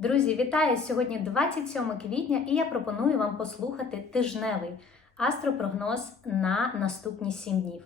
Друзі, вітаю! Сьогодні 27 квітня, і я пропоную вам послухати тижневий астропрогноз на наступні 7 днів.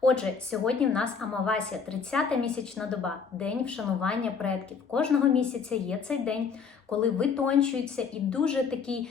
Отже, сьогодні в нас Амавасія, 30-та місячна доба, день вшанування предків. Кожного місяця є цей день, коли витончується і дуже такий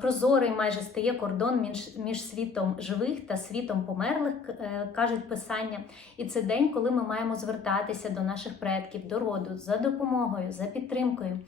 прозорий майже стає кордон між, між світом живих та світом померлих, е, кажуть писання. І це день, коли ми маємо звертатися до наших предків, до роду за допомогою, за підтримкою.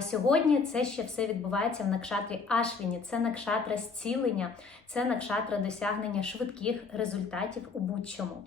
Сьогодні це ще все відбувається в накшатрі Ашвіні. Це накшатра зцілення, це накшатра досягнення швидких результатів у будь-чому.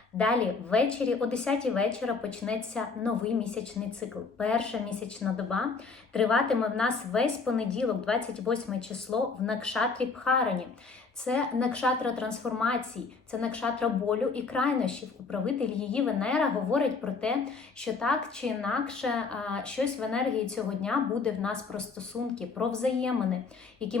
Далі, ввечері, о 10 вечора, почнеться новий місячний цикл. Перша місячна доба триватиме в нас весь понеділок, 28 число, в накшатрі Пхарані. Це накшатра трансформацій, це накшатра болю і крайнощів. Управитель її Венера говорить про те, що так чи інакше щось в енергії цього дня буде в нас про стосунки, про взаємини, які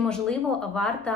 можливо варто,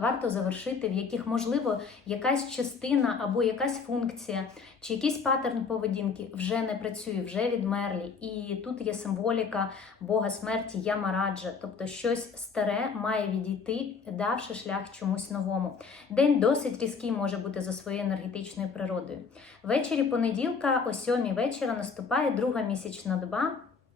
варто завершити, в яких можливо якась частина або якась функція чи якийсь паттерн поведінки вже не працює, вже відмерлі. І тут є символіка Бога смерті Ямараджа, тобто щось старе має відійти, давши шлях чомусь новому. День досить різкий може бути за своєю енергетичною природою. Ввечері понеділка, о сьомій вечора, наступає друга місячна доба.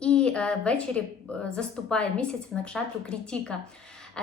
І е, ввечері е, заступає місяць в накшатру Крітіка.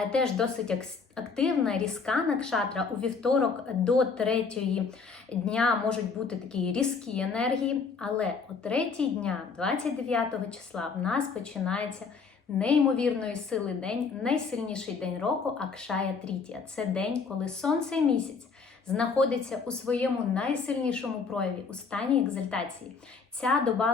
Е, Теж досить активна, різка накшатра. У вівторок до третьої дня можуть бути такі різкі енергії, але о третій дня, 29 числа, в нас починається неймовірної сили день, найсильніший день року Акшая Трітія. Це день, коли сонце і місяць знаходиться у своєму найсильнішому прояві, у стані екзальтації. Ця доба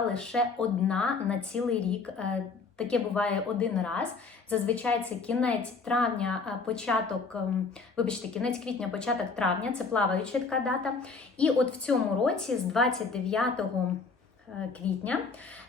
лише одна на цілий рік. Таке буває один раз. Зазвичай це кінець травня, е, початок, ем, вибачте, кінець квітня, початок травня, це плаваюча така дата. І от в цьому році, з 29 е, квітня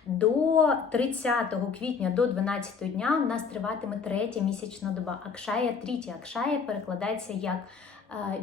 до 30 квітня до 12 дня, у нас триватиме третя місячна доба. Акшая трітя. Акшая перекладається як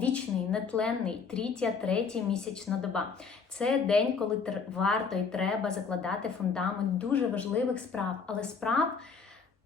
вічний, нетленний, трітя, третя місячна доба. Це день, коли варто і треба закладати фундамент дуже важливих справ, але справ,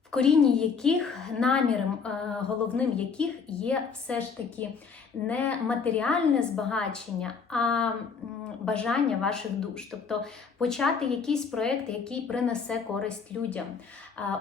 в корінні яких наміром е, головним яких є все ж таки не матеріальне збагачення, а бажання ваших душ. Тобто почати якийсь проєкт, який принесе користь людям.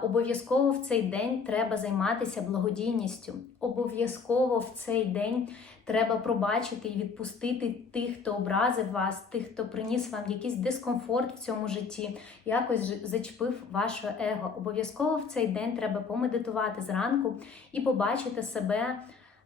Обов'язково в цей день треба займатися благодійністю. Обов'язково в цей день треба пробачити і відпустити тих, хто образив вас, тих, хто приніс вам якийсь дискомфорт в цьому житті, якось зачепив ваше его. Обов'язково в цей день треба помедитувати зранку і побачити себе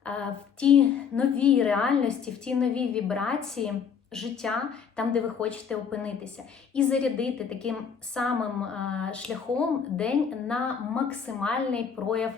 в тій новій реальності, в тій новій вібрації. Життя там, де ви хочете опинитися, і зарядити таким самим а, шляхом день на максимальний прояв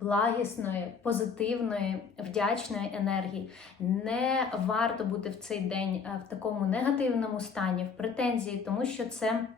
благісної, позитивної, вдячної енергії. Не варто бути в цей день в такому негативному стані, в претензії, тому що це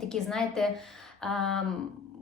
такі, знаєте, а,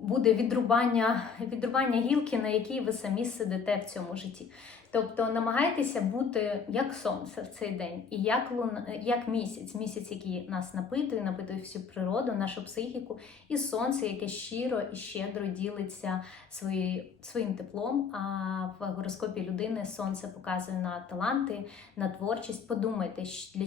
буде відрубання, відрубання гілки, на якій ви самі сидите в цьому житті. Тобто намагайтеся бути як сонце в цей день, і як луна, як місяць, місяць, який нас напитує, напитує всю природу, нашу психіку, і сонце, яке щиро і щедро ділиться своєю, своїм теплом. А в гороскопі людини сонце показує на таланти, на творчість. Подумайте, для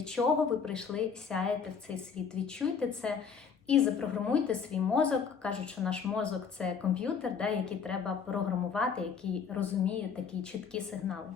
чого ви прийшли сяєте в цей світ. Відчуйте це. І запрограмуйте свій мозок. Кажуть, що наш мозок це комп'ютер, да, який треба програмувати, який розуміє такі чіткі сигнали.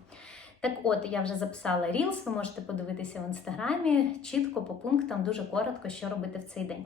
Так от, я вже записала Reels, ви можете подивитися в інстаграмі чітко по пунктам, дуже коротко, що робити в цей день.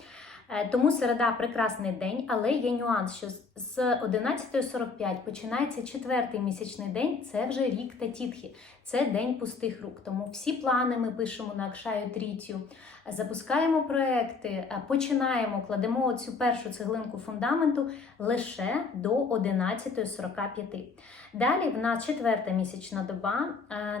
Е, Тому середа прекрасний день, але є нюанс, що з- з 11.45 починається четвертий місячний день. Це вже рік та тітхи. Це день пустих рук. Тому всі плани ми пишемо на Акшаю Трітю, запускаємо проекти, е, починаємо, кладемо цю першу цеглинку фундаменту лише до 11.45. Далі в нас четверта місячна доба. е,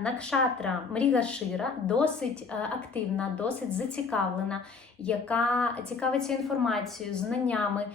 Накшатра Мріга Шира досить е, активна, досить зацікавлена, яка цікавиться інформацією, знаннями.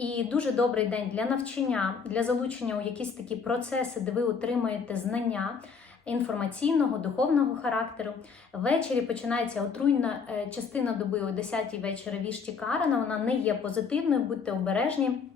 І дуже добрий день для навчання, для залучення у якісь такі процеси, де ви отримаєте знання. інформаційного, духовного характеру. Ввечері починається отруйна е, частина доби о 10 вечора віщі Карана. Вона не є позитивною, будьте обережні.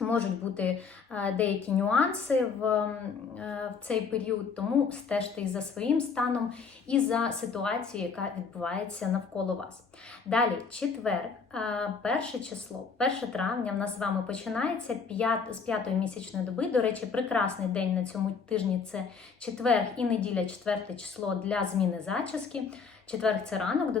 Можуть бути е, деякі нюанси в, е, в цей період, тому стежте і за своїм станом, і за ситуацією, яка відбувається навколо вас. Далі, четвер, е, перше число, 1 травня, в нас з вами починається п'ят- з п'ятої місячної доби. До речі, прекрасний день на цьому тижні це четвер і неділя, четверте число для зміни зачіски. Четверг це ранок до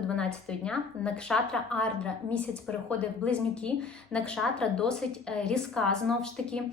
12 дня. Накшатра Ардра. Місяць переходить в близнюки. Накшатра досить е, різка, знов ж таки.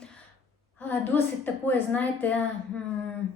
Е, Досить такої, знаєте, е,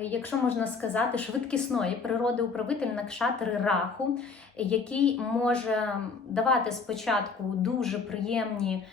якщо можна сказати, швидкісної природи управитель Накшатри Раху, який може давати спочатку дуже приємні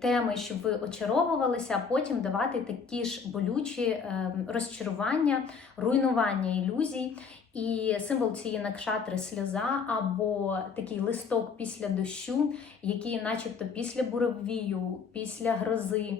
теми, щоб ви очаровувалися, а потім давати такі ж болючі розчарування, руйнування ілюзій. І символ цієї накшатри сльоза або такий листок після дощу, який, начебто, після буревію, після грози,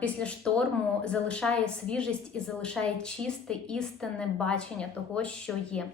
після шторму залишає свіжість і залишає чисте істинне бачення того, що є.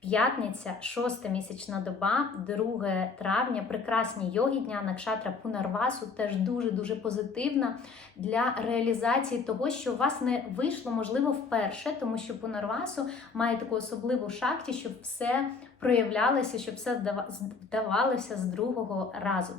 П'ятниця, шоста місячна доба, 2 травня, прекрасні йоги дня, накшатра Пунарвасу, теж дуже-дуже позитивна для реалізації того, що у вас не вийшло, можливо, вперше, тому що Пунарвасу має таку особливу шахті, щоб все проявлялося, щоб все вдава- вдавалося з другого разу.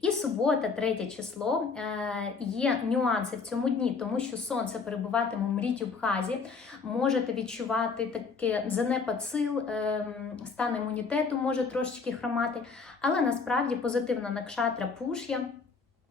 І субота, третє число, е, є нюанси в цьому дні, тому що сонце перебуватиме в мріті в хазі, можете відчувати таке занепад сил, ем, стан імунітету може трошечки хромати, але насправді позитивна накшатра пуш'я.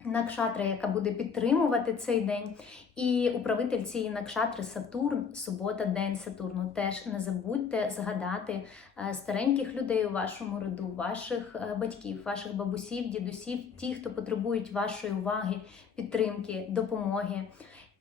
Накшатра, яка буде підтримувати цей день, і управитель цієї накшатри Сатурн, субота, день Сатурну. Теж не забудьте згадати е, стареньких людей у вашому роду, ваших е, батьків, ваших бабусів, дідусів, ті, хто потребують вашої уваги, підтримки, допомоги.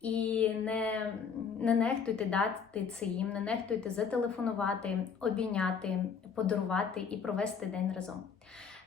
І не, не нехтуйте дати це їм, не нехтуйте зателефонувати, обійняти, подарувати і провести день разом.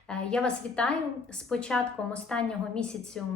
Е, Я вас вітаю з початком останнього місяцю,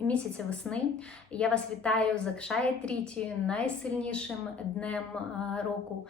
місяця весни. Я вас вітаю з Акшає Тріті, найсильнішим днем е, року.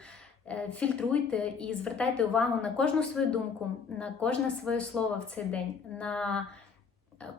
Е, Фільтруйте і звертайте увагу на кожну свою думку, на кожне своє слово в цей день, на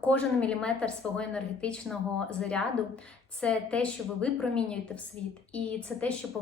кожен міліметр свого енергетичного заряду. Це те, що ви випромінюєте в світ, і це те, що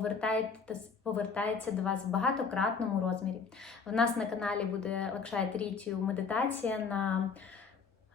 повертається до вас в багатократному розмірі. В нас на каналі буде Лакшая Трітію медитація на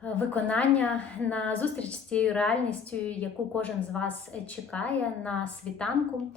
е, виконання, на зустріч з цією реальністю, яку кожен з вас чекає на світанку.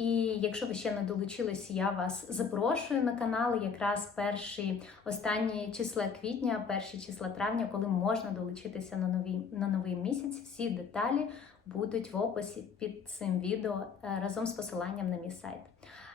І якщо ви ще не долучились, я вас запрошую на канал якраз перші останні числа квітня, перші числа травня, коли можна долучитися на новий, на новий місяць. Всі деталі будуть в описі під цим відео е, разом з посиланням на мій сайт.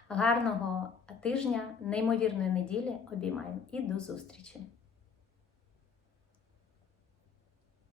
Гарного тижня, неймовірної неділі. Обіймаємо і до зустрічі!